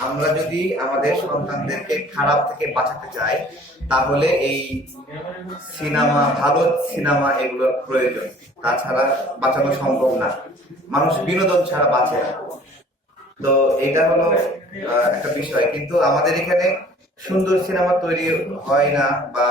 আমরা যদি আমাদের সন্তানদেরকে খারাপ থেকে বাঁচাতে চাই, তাহলে এই সিনেমা, ভালো সিনেমা এগুলোর প্রয়োজন। তাছাড়া বাঁচানো সম্ভব না। মানুষ বিনোদন ছাড়া বাঁচে না। তো এটা হলো একটা বিষয়। কিন্তু আমাদের এখানে সুন্দর সিনেমা তৈরি হয় না বা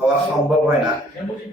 হওয়া সম্ভব হয় না।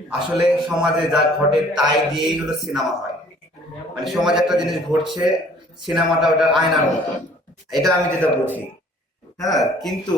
আসলে সমাজে যা ঘটে তাই দিয়েই হলো সিনেমা হয়। মানে সমাজে একটা জিনিস ঘটছে, সিনেমাটা ওটা আয়নার মতো। এটা আমি যেটা বুঝি হ্যাঁ? কিন্তু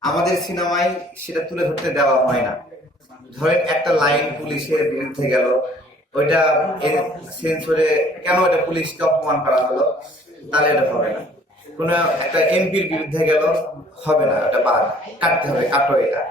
আমাদের সিনেমায় সেটা তুলে ধরতে দেওয়া হয় না। ধরেন একটা লাইন পুলিশের বিরুদ্ধে গেল, ওইটা সেন্সরে কেন এটা পুলিশকে অপমান করা হলো? তাহলে এটা হবে না। কোনো একটা এমপির বিরুদ্ধে গেল, হবে না, ওটা বাদ, কাটতে হবে, কাটো এটা।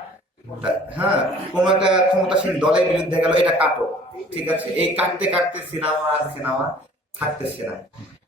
হ্যাঁ? কোন একটা ক্ষমতাসীন দলের বিরুদ্ধে গেল, এটা কাটো, ঠিক আছে? এই কাটতে কাটতে সিনেমা সিনেমা থাকতেছে না।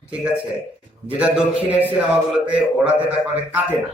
ঠিক আছে? যেটা দক্ষিণের সিনেমাগুলোতে ওরা যেটা করে, কাটে না।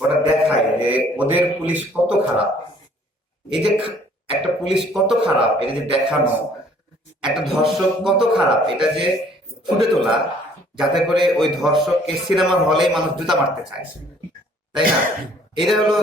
ওরা দেখায় যে ওদের পুলিশ কত খারাপ। এই যে একটা পুলিশ কত খারাপ, এটা যে দেখানো, একটা ধর্ষক কত খারাপ, এটা যে ফুটে তোলা, যাতে করে ওই ধর্ষককে সিনেমার হলেই মানুষ জুতা মারতে চায়। তাই না? এটা হলো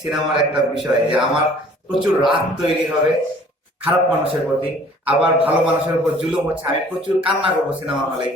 সিনেমার একটা বিষয় যে আমার প্রচুর রাগ তৈরি হবে। খারাপ মানুষের প্রতি, আবার ভালো মানুষের উপর জুলুম হচ্ছে, আমি প্রচুর কান্না করব সিনেমা হলে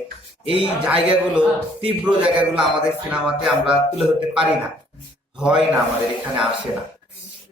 এই জায়গাগুলো, তীব্র জায়গাগুলো আমাদের সিনেমাতে আমরা তুলে ধরতে পারি না। হয় না, আমাদের এখানে আসে না।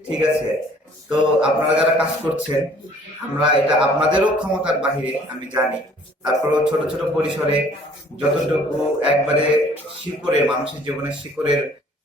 ঠিক আছে? তো আপনারা যারা কাজ করছেন, আমরা এটা আপনাদেরও ক্ষমতার বাহিরে, আমি জানি। তারপরেও ছোট ছোট পরিসরে যতটুকু একবারে শিকড়ে, মানুষের জীবনের শিকড়ের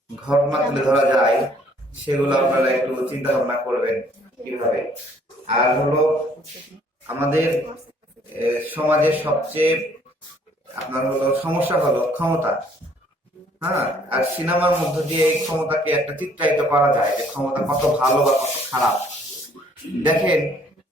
ঘটনা তুলে ধরা যায়, সেগুলো আপনারা একটু চিন্তা ভাবনা করবেন। কীভাবে? আর হলো আমাদের সমাজের সবচেয়ে আপনার হলো সমস্যা হলো ক্ষমতা। হ্যাঁ? আর সিনেমার মধ্য দিয়ে এই ক্ষমতাকে একটা চিত্রায়িত করা যায় যে ক্ষমতা কত ভালো বা কত খারাপ। দেখেন,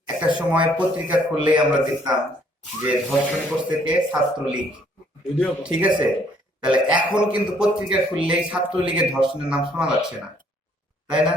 একটা সময় পত্রিকা খুললেই আমরা দেখতাম যে ধর্ষণ করছে কে? ছাত্রলীগ। ঠিক আছে? তাহলে এখন কিন্তু পত্রিকা খুললেই ছাত্রলীগের ধর্ষণের নাম শোনা যাচ্ছে না। তাই না?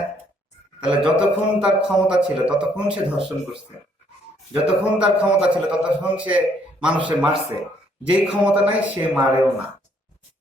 তাহলে যতক্ষণ তার ক্ষমতা ছিল ততক্ষণ সে ধর্ষণ করছে। যতক্ষণ তার ক্ষমতা ছিল ততক্ষণ সে মানুষে মারছে। যেই ক্ষমতা নাই সে মারেও না।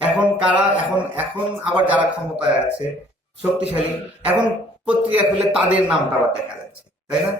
এখন কারা এখন এখন আবার যারা ক্ষমতায় আছে শক্তিশালী এখন পত্রিকা খুলে তাদের নামটা আবার দেখা যাচ্ছে তাই না?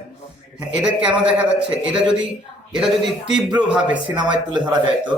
হ্যাঁ, এটা কেন দেখা যাচ্ছে? এটা যদি এটা যদি তীব্রভাবে সিনেমায় তুলে ধরা যায় তো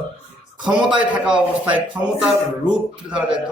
ক্ষমতায় থাকা অবস্থায় ক্ষমতার রূপ তুলে ধরা যেত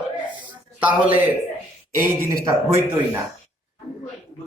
তাহলে এই জিনিসটা হইতই না।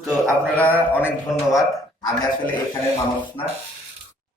তো আপনারা অনেক ধন্যবাদ। আমি আসলে এখানে মানুষ না।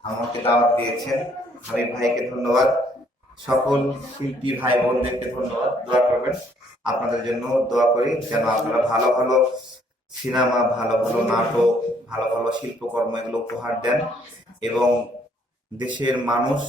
আমাকে দাওয়াত দিয়েছেন। হাবিব ভাইকে ধন্যবাদ। সকল শিল্পী ভাই বোনদেরকে ধন্যবাদ। দোয়া করবেন। আপনাদের জন্য দোয়া করি যেন আপনারা ভালো ভালো সিনেমা, ভালো ভালো নাটক, ভালো ভালো শিল্পকর্ম এগুলো উপহার দেন এবং দেশের মানুষ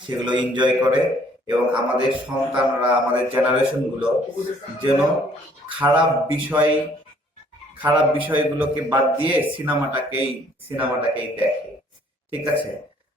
সেগুলো এনজয় করে এবং আমাদের সন্তানরা, আমাদের জেনারেশনগুলো যেন খারাপ বিষয় খারাপ বিষয়গুলোকে বাদ দিয়ে সিনেমাটাকেই সিনেমাটাকেই দেখে। ঠিক আছে?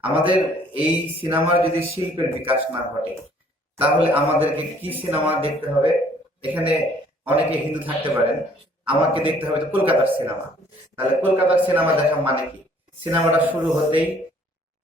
আমাদের এই সিনেমার যদি শিল্পের বিকাশ না ঘটে, তাহলে আমাদেরকে কি সিনেমা দেখতে হবে? এখানে অনেকে হিন্দু থাকতে পারেন। আমাকে দেখতে হবে কলকাতার সিনেমা। তাহলে কলকাতার সিনেমা দেখা মানে কি? সিনেমাটা শুরু হতেই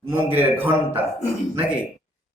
মন্দিরের ঘণ্টা, নাকি?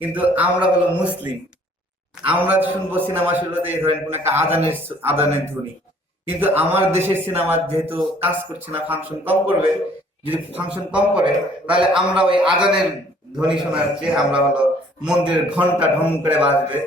কিন্তু আমরা হলো মুসলিম। আমরা শুনব সিনেমা শুরু হতেই ধরেন কোন একটা আদানের আদানের ধ্বনি। কিন্তু আমার দেশের সিনেমা যেহেতু কাজ করছে না ফাংশন কম করবে, যদি ফাংশন কম করে, তাহলে আমরা ওই আজানের ধ্বনি শোনার চেয়ে আমরা হলো মন্দিরের ঘণ্টা ঢং করে বাজবে,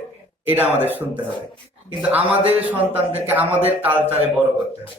এটা আমাদের শুনতে হবে। কিন্তু আমাদের সন্তানদেরকে আমাদের কালচারে বড় করতে হবে।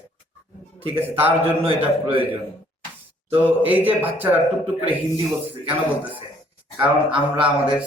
ঠিক আছে? তার জন্য এটা প্রয়োজন। তো এই যে বাচ্চারা টুকটুক করে হিন্দি বলতেছে, কেন বলতেছে? কারণ আমরা আমাদের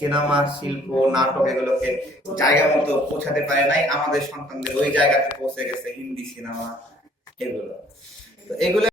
সিনেমা, শিল্প, নাটক এগুলোকে জায়গা মতো পৌঁছাতে পারে নাই। আমাদের সন্তানদের ওই জায়গাতে পৌঁছে গেছে হিন্দি সিনেমা এগুলো। তো এগুলো